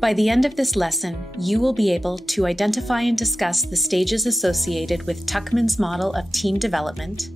By the end of this lesson, you will be able to identify and discuss the stages associated with Tuckman's model of team development,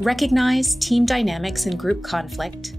recognize team dynamics and group conflict,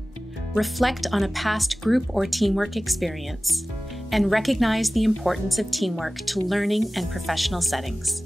reflect on a past group or teamwork experience, and recognize the importance of teamwork to learning and professional settings.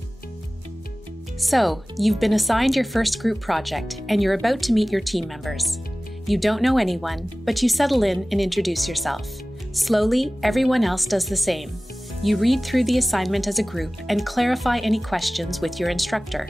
So, you've been assigned your first group project and you're about to meet your team members. You don't know anyone, but you settle in and introduce yourself. Slowly, everyone else does the same. You read through the assignment as a group and clarify any questions with your instructor.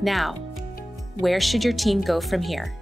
Now, where should your team go from here?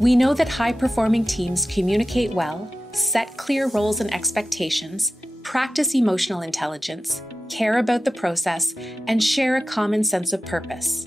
We know that high performing teams communicate well, set clear roles and expectations, practice emotional intelligence, care about the process, and share a common sense of purpose.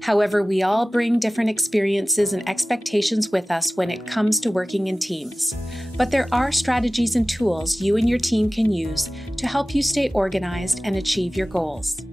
However, we all bring different experiences and expectations with us when it comes to working in teams. But there are strategies and tools you and your team can use to help you stay organized and achieve your goals.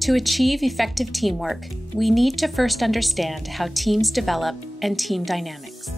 To achieve effective teamwork, we need to first understand how teams develop and team dynamics.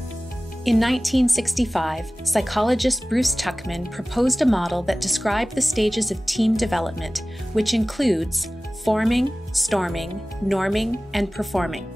In 1965, psychologist Bruce Tuckman proposed a model that described the stages of team development, which includes forming, storming, norming, and performing.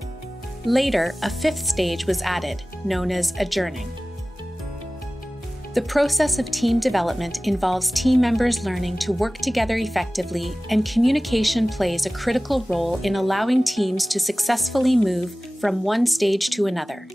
Later, a fifth stage was added, known as adjourning. The process of team development involves team members learning to work together effectively, and communication plays a critical role in allowing teams to successfully move from one stage to another.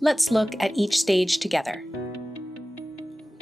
Let's look at each stage together.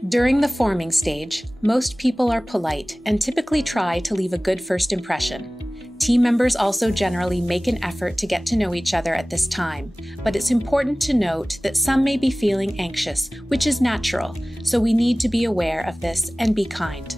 During the forming stage, most people are polite and typically try to leave a good first impression. Team members also generally make an effort to get to know each other at this time, but it's important to note that some may be feeling anxious, which is natural, so we need to be aware of this and be kind.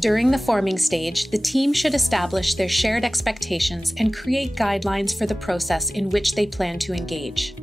During the forming stage, the team should establish their shared expectations and create guidelines for the process in which they plan to engage.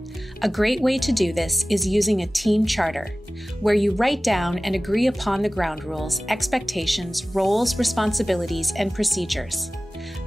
A great way to do this is using a team charter, where you write down and agree upon the ground rules, expectations, roles, responsibilities, and procedures.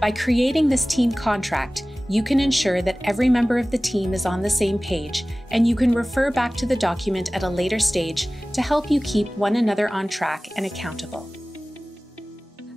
By creating this team contract, you can ensure that every member of the team is on the same page, and you can refer back to the document at a later stage to help you keep one another on track and accountable.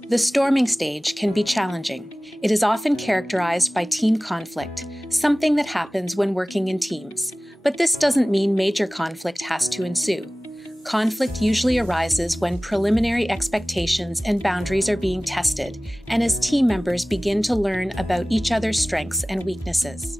The storming stage can be challenging. It is often characterized by team conflict, something that happens when working in teams. But this doesn't mean major conflict has to ensue. Conflict usually arises when preliminary expectations and boundaries are being tested, and as team members begin to learn about each other's strengths and weaknesses.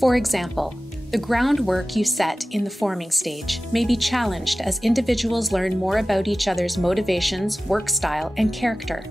For example, the groundwork you set in the forming stage may be challenged as individuals learn more about each other's motivations, work style, and character.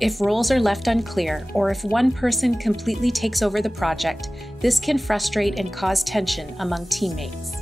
If roles are left unclear, or if one person completely takes over the project, this can frustrate and cause tension among teammates.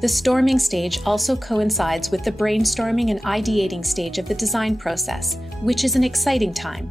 The storming stage also coincides with the brainstorming and ideating stage of the design process, which is an exciting time.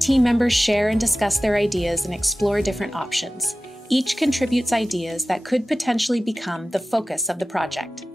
Team members share and discuss their ideas and explore different options. Each contributes ideas that could potentially become the focus of the project.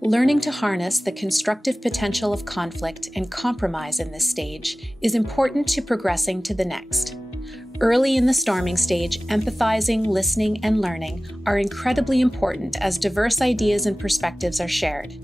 Learning to harness the constructive potential of conflict and compromise in this stage is important to progressing to the next. Early in the storming stage, empathizing, listening, and learning are incredibly important as diverse ideas and perspectives are shared.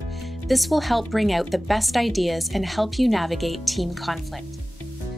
This will help bring out the best ideas and help you navigate team conflict.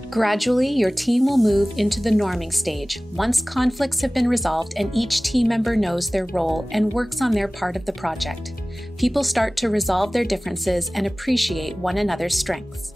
Gradually, your team will move into the norming stage once conflicts have been resolved and each team member knows their role and works on their part of the project. People start to resolve their differences and appreciate one another's strengths.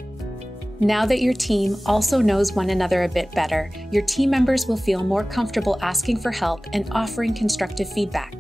Now that your team also knows one another a bit better, your team members will feel more comfortable asking for help and offering constructive feedback.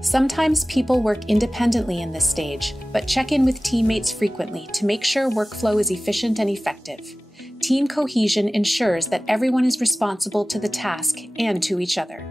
Sometimes people work independently in this stage, but check in with teammates frequently to make sure workflow is efficient and effective. Team cohesion ensures that everyone is responsible to the task and to each other.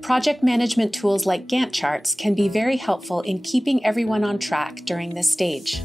Project management tools like Gantt charts can be very helpful in keeping everyone on track during this stage.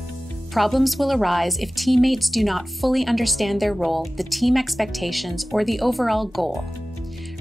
Problems will arise if teammates do not fully understand their role, the team expectations, or the overall goal.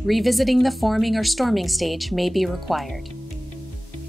Revisiting the forming or storming stage may be required.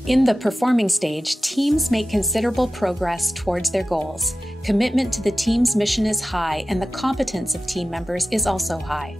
In the performing stage, teams make considerable progress towards their goals. Commitment to the team's mission is high, and the competence of team members is also high.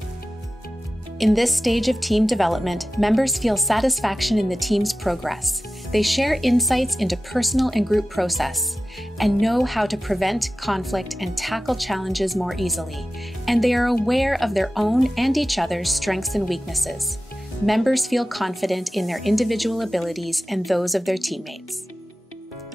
In this stage of team development, members feel satisfaction in the team's progress. They share insights into personal and group process and know how to prevent conflict and tackle challenges more easily. And they are aware of their own and each other's strengths and weaknesses. Members feel confident in their individual abilities and those of their teammates.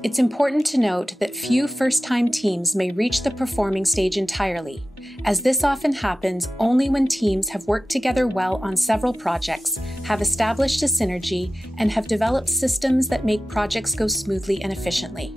It's important to note that few first time teams may reach the performing stage entirely, as this often happens only when teams have worked together well on several projects, have established a synergy, and have developed systems that make projects go smoothly and efficiently.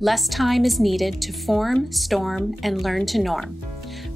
Less time is needed to form, storm, and learn to norm.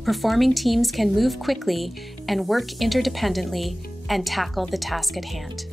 Performing teams can move quickly and work interdependently and tackle the task at hand.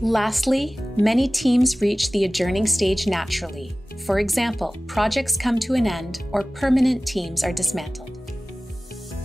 Lastly, many teams reach the adjourning stage naturally. For example, projects come to an end or permanent teams are dismantled.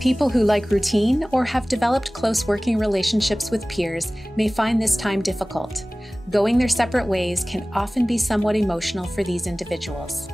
People who like routine or have developed close working relationships with peers may find this time difficult. Going their separate ways can often be somewhat emotional for these individuals.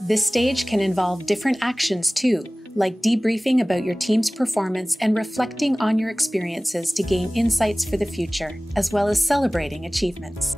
This stage can involve different actions too, like debriefing about your team's performance and reflecting on your experiences to gain insights for the future, as well as celebrating achievements.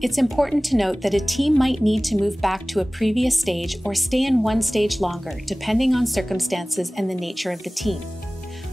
It's important to note that a team might need to move back to a previous stage or stay in one stage longer, depending on circumstances and the nature of the team.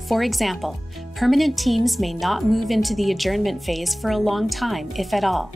For example, permanent teams may not move into the adjournment phase for a long time, if at all.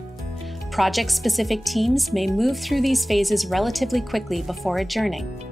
Project specific teams may move through these phases relatively quickly before adjourning.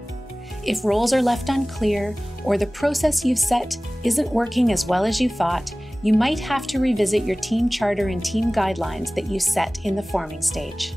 If roles are left unclear or the process you've set isn't working as well as you thought, you might have to revisit your team charter and team guidelines that you set in the forming stage.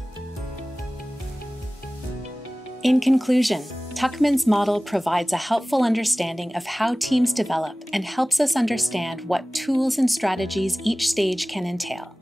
In conclusion, Tuckman's model provides a helpful understanding of how teams develop and helps us understand what tools and strategies each stage can entail.